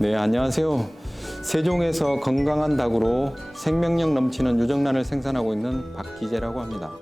네, 안녕하세요. 세종에서 건강한 닭으로 생명력 넘치는 유정란을 생산하고 있는 박기재라고 합니다.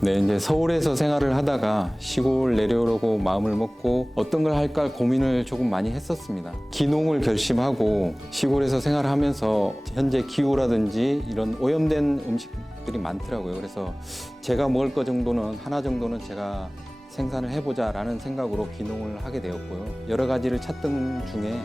네, 이제 서울에서 생활을 하다가 시골 내려오려고 마음을 먹고 어떤 걸 할까 고민을 조금 많이 했었습니다. 기농을 결심하고 시골에서 생활하면서 현재 기후라든지 이런 오염된 음식들이 많더라고요. 그래서 제가 먹을 거 정도는 하나 정도는 제가 생산을 해보자 라는 생각으로 기농을 하게 되었고요. 여러 가지를 찾던 중에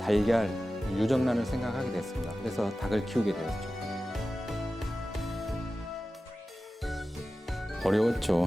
달걀, 유정란을 생각하게 됐습니다. 그래서 닭을 키우게 되었죠. 어려웠죠.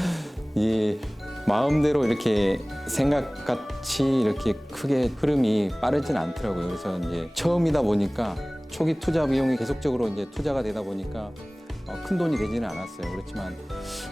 이 마음대로 이렇게 생각같이 이렇게 크게 흐름이 빠르진 않더라고요. 그래서 이제 처음이다 보니까 초기 투자 비용이 계속적으로 이제 투자가 되다 보니까 어, 큰 돈이 되지는 않았어요. 그렇지만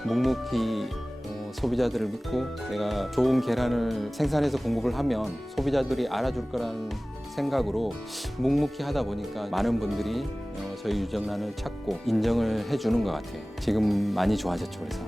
묵묵히 어, 소비자들을 믿고 내가 좋은 계란을 생산해서 공급을 하면 소비자들이 알아줄 거라는 생각으로 묵묵히 하다 보니까 많은 분들이 어, 저희 유정란을 찾고 인정을 해주는 것 같아요. 지금 많이 좋아졌죠, 그래서.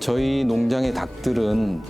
저희 농장의 닭들은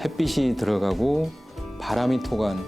햇빛이 들어가고 바람이 통한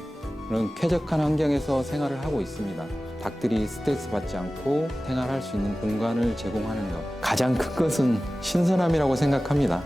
그런 쾌적한 환경에서 생활을 하고 있습니다. 닭들이 스트레스 받지 않고 생활할 수 있는 공간을 제공하는 것. 가장 큰 것은 신선함이라고 생각합니다.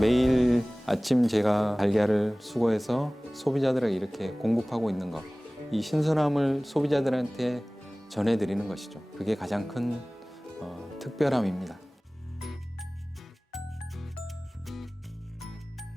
매일 아침 제가 달걀을 수거해서 소비자들에게 이렇게 공급하고 있는 것. 이 신선함을 소비자들한테 전해드리는 것이죠. 그게 가장 큰 어, 특별함입니다.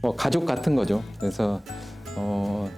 뭐 가족 같은 거죠. 그래서 어,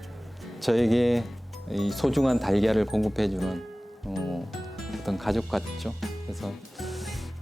저에게 이 소중한 달걀을 공급해주는 어, 어떤 가족 같죠. 그래서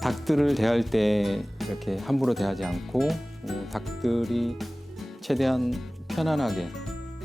닭들을 대할 때 이렇게 함부로 대하지 않고 어, 닭들이 최대한 편안하게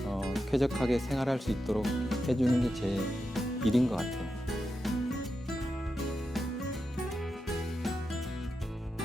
어, 쾌적하게 생활할 수 있도록 해주는 게 제 일인 것 같아요.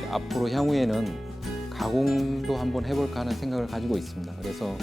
앞으로 향후에는 가공도 한번 해볼까 하는 생각을 가지고 있습니다. 그래서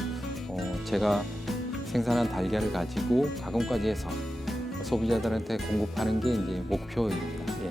어, 제가 생산한 달걀을 가지고 가공까지 해서 소비자들한테 공급하는 게 이제 목표입니다. 예.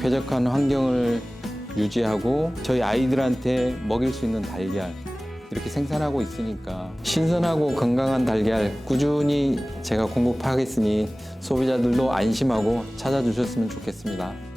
쾌적한 환경을 유지하고 저희 아이들한테 먹일 수 있는 달걀 이렇게 생산하고 있으니까 신선하고 건강한 달걀 꾸준히 제가 공급하겠으니 소비자들도 안심하고 찾아주셨으면 좋겠습니다.